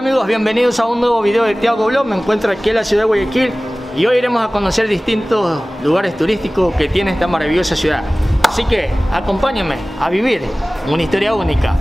Hola, ¿qué tal amigos? Bienvenidos a un nuevo video de Tiago Blog. Me encuentro aquí en la ciudad de Guayaquil y hoy iremos a conocer distintos lugares turísticos que tiene esta maravillosa ciudad. Así que acompáñenme a vivir una historia única.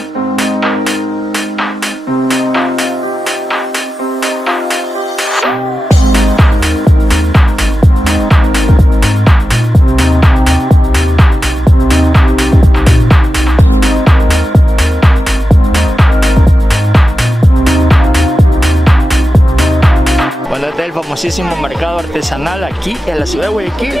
Bueno, este es el famosísimo mercado artesanal aquí en la ciudad de Guayaquil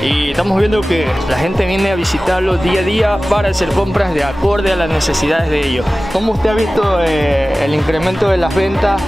y estamos viendo que la gente viene a visitarlo día a día para hacer compras de acorde a las necesidades de ellos. ¿Cómo usted ha visto eh, el incremento de las ventas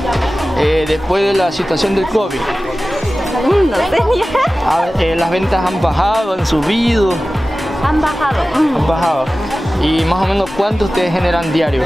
eh, después de la situación del COVID? No sé, Ah, eh, las ventas han bajado, han subido, han bajado. Han bajado. Y más o menos cuánto ustedes generan diario.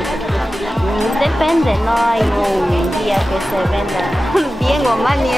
Depende, no hay un día que se venda bien o mal ni.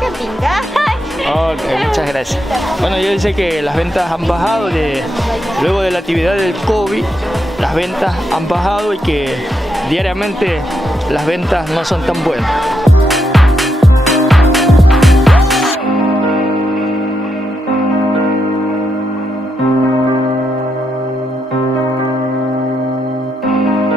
¡Qué pinga! Ok, muchas gracias. Bueno, yo dice que las ventas han bajado de, luego de la actividad del COVID, las ventas han bajado y que diariamente las ventas no son tan buenas.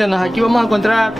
Aquí vamos a encontrar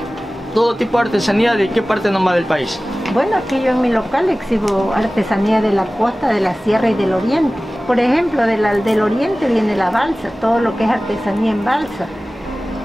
todo tipo de artesanía de qué parte nomás del país. Bueno, aquí yo en mi local exhibo artesanía de la costa, de la sierra y del oriente. Por ejemplo, de la- del oriente viene la balsa, todo lo que es artesanía en balsa.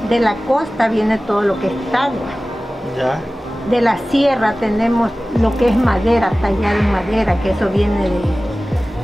De la costa viene todo lo que es tagua. Ya. De la sierra tenemos lo que es madera, tallada en madera, que eso viene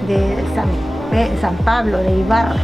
de, de San, Pe- San Pablo, de Ibarra.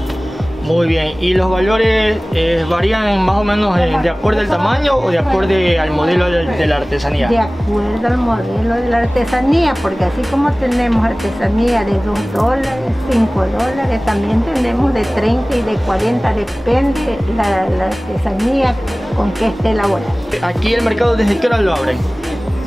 Muy bien, ¿y los valores eh, varían más o menos eh, de acuerdo al tamaño o de acuerdo al modelo de, de la artesanía? De acuerdo al modelo de la artesanía, porque así como tenemos artesanía de 2 dólares, 5 dólares, también tenemos de 30 y de 40, depende la, la artesanía con que esté elaborada. Aquí el mercado desde qué hora lo abren?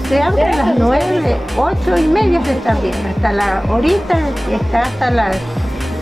Se abre a las 9, 8 y media se está bien, hasta la ahorita está hasta las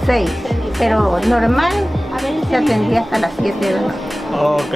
6, pero normal se atendía hasta las 7 de la noche.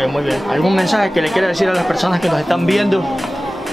Ok, muy bien. ¿Algún mensaje que le quiera decir a las personas que nos están viendo?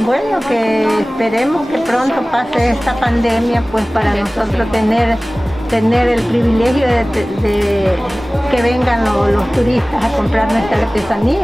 Bueno, que esperemos que pronto pase esta pandemia, pues para nosotros tener, tener el privilegio de, de que vengan lo- los turistas a comprar nuestra artesanía,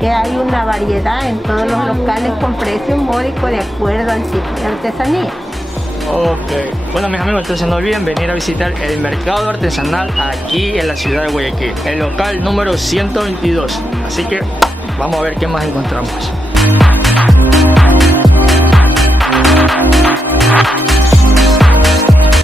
que hay una variedad en todos los locales con precio módico de acuerdo al tipo de artesanía. Ok. Bueno, mis amigos, entonces no olviden venir a visitar el mercado artesanal aquí en la ciudad de Guayaquil, el local número 122. Así que vamos a ver qué más encontramos.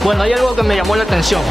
Bueno, hay algo que me llamó la atención.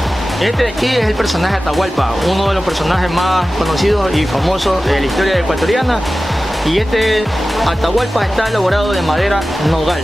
Este de aquí es el personaje Atahualpa, uno de los personajes más conocidos y famosos de la historia ecuatoriana. Y este Atahualpa está elaborado de madera nogal,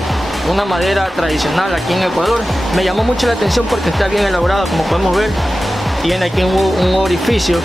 una madera tradicional aquí en Ecuador. Me llamó mucho la atención porque está bien elaborada, como podemos ver. Tiene aquí un, orificio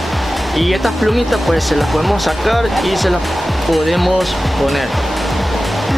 y estas plumitas pues se las podemos sacar y se las podemos poner.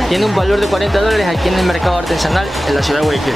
Tiene un valor de 40 dólares aquí en el mercado artesanal en la ciudad de Guayaquil.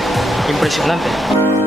Impresionante.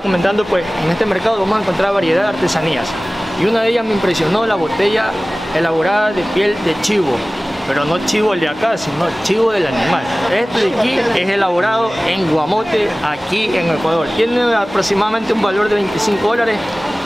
Comentando, pues en este mercado vamos a encontrar variedad de artesanías. Y una de ellas me impresionó la botella elaborada de piel de chivo. Pero no chivo el de acá, sino chivo del animal. Este de aquí es elaborado en Guamote, aquí en Ecuador. Tiene aproximadamente un valor de 25 dólares,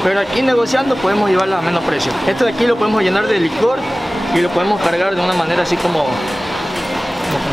pero aquí negociando podemos llevarla a menos precio. Esto de aquí lo podemos llenar de licor y lo podemos cargar de una manera así como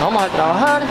vamos a trabajar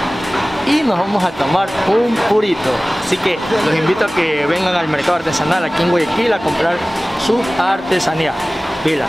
y nos vamos a tomar un purito. Así que los invito a que vengan al mercado artesanal aquí en Guayaquil a comprar su artesanía. Vila.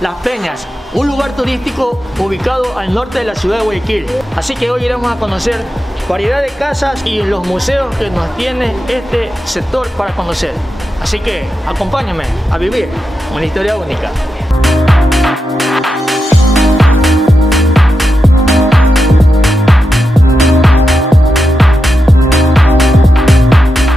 Las Peñas, un lugar turístico ubicado al norte de la ciudad de Guayaquil. Así que hoy iremos a conocer variedad de casas y los museos que nos tiene este sector para conocer. Así que acompáñenme a vivir una historia única.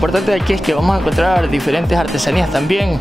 Importante de aquí es que vamos a encontrar diferentes artesanías también.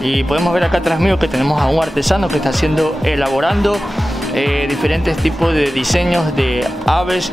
Y podemos ver acá atrás mío que tenemos a un artesano que está haciendo, elaborando eh, diferentes tipos de diseños de aves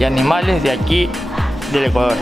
y animales de aquí del Ecuador.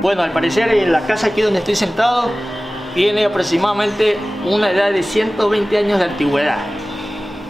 Bueno, al parecer la casa aquí donde estoy sentado tiene aproximadamente una edad de 120 años de antigüedad.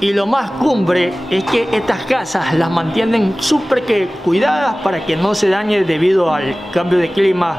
Y lo más cumbre es que estas casas las mantienen súper que cuidadas para que no se dañe debido al cambio de clima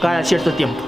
cada cierto tiempo.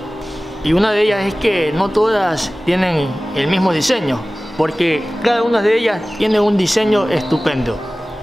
Y una de ellas es que no todas tienen el mismo diseño, porque cada una de ellas tiene un diseño estupendo.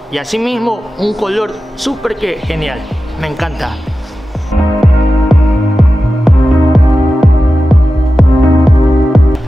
Y asimismo un color súper que genial. Me encanta.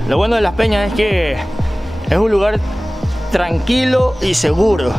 Lo bueno de las peñas es que es un lugar tranquilo y seguro.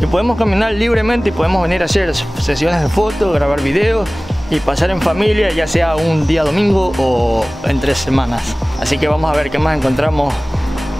Y podemos caminar libremente y podemos venir a hacer sesiones de fotos, grabar videos y pasar en familia, ya sea un día domingo o en tres semanas. Así que vamos a ver qué más encontramos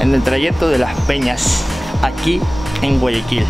en el trayecto de las peñas aquí en Guayaquil.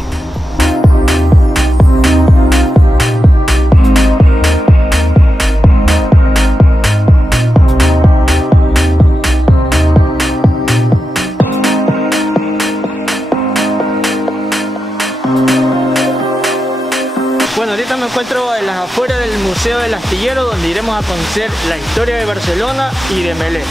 Museo del Astillero donde iremos a conocer la historia de Barcelona y de Melé.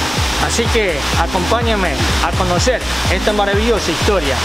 Así que acompáñenme a conocer esta maravillosa historia.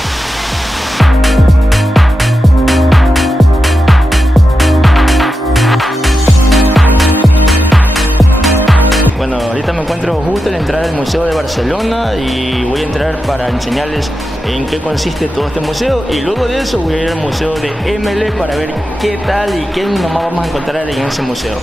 Bueno, ahorita me encuentro justo en la entrada del Museo de Barcelona y voy a entrar para enseñarles en qué consiste todo este museo y luego de eso voy a ir al Museo de ML para ver qué tal y qué nomás vamos a encontrar en ese museo.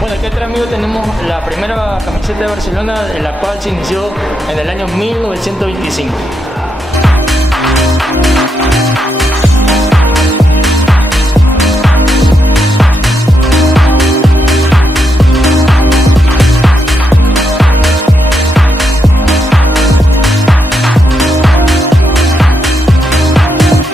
Bueno, aquí atrás amigo tenemos la primera camiseta de Barcelona, de la cual se inició en el año 1925.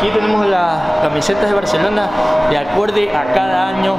Aquí tenemos las camisetas de Barcelona de acorde a cada año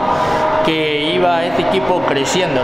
que iba este equipo creciendo.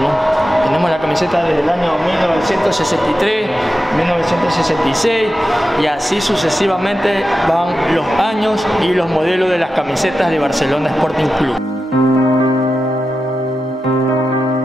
Tenemos la camiseta del año 1963, 1966 y así sucesivamente van los años y los modelos de las camisetas de Barcelona Sporting Club.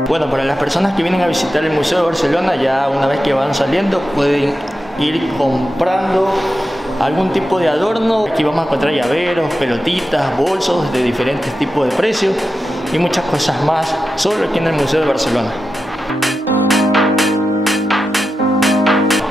Bueno, para las personas que vienen a visitar el Museo de Barcelona, ya una vez que van saliendo pueden ir comprando algún tipo de adorno. Aquí vamos a encontrar llaveros, pelotitas, bolsos de diferentes tipos de precios y muchas cosas más solo aquí en el Museo de Barcelona.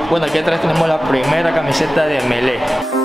Bueno, aquí atrás tenemos la primera camiseta de Melé.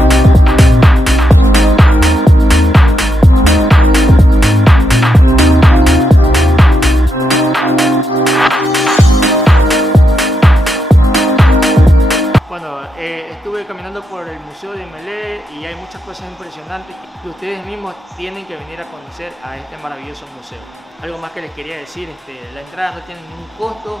Eh, estuve caminando por el Museo de Melé y hay muchas cosas impresionantes que ustedes mismos tienen que venir a conocer a este maravilloso museo. Algo más que les quería decir, este, la entrada no tiene ningún costo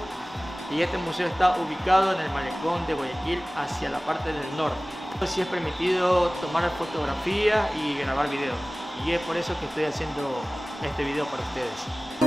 y este museo está ubicado en el malecón de Guayaquil hacia la parte del norte. Sí es permitido tomar fotografías y grabar videos y es por eso que estoy haciendo este video para ustedes.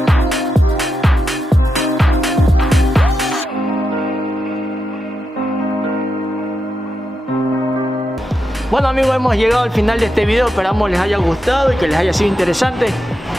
Bueno amigos, hemos llegado al final de este video, esperamos les haya gustado y que les haya sido interesante.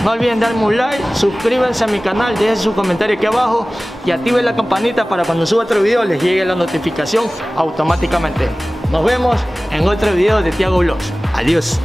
No olviden darme un like, suscríbanse a mi canal, dejen su comentario aquí abajo y activen la campanita para cuando suba otro video les llegue la notificación automáticamente. Nos vemos en otro video de Tiago Vlogs. Adiós.